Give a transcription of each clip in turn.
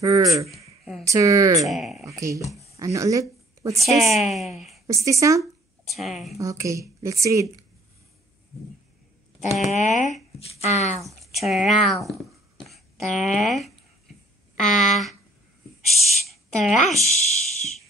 Her. Ter. Okay. Ano ulit? What's this? What's this sound? Ter. Okay. Let's read. Ter. Ow. Terrow. Ter. A. Sh. Trash.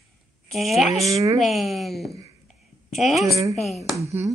Trash Ter. bin. Trash Ter. bin. Mm-hmm.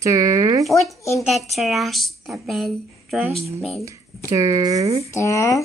Ter. Put in the trash the bin. Trash bin. Ter. There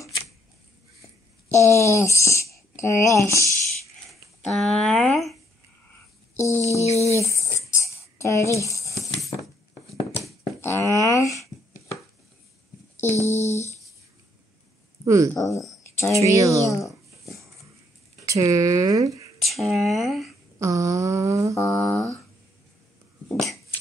is. There is there is there is Ooh. drill. Ter. Ter Uh. or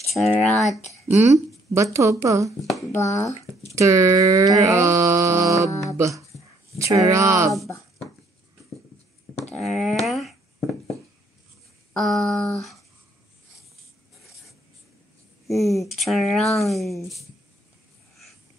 trod Hmm? Bato ba? ba Turab. Turab. There uh hmm, Turon.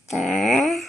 There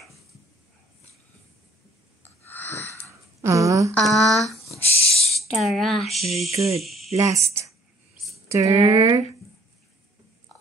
Ah. a starash. Very good. Last. Stir.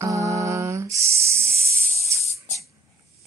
Uh,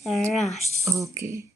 Starash. okay.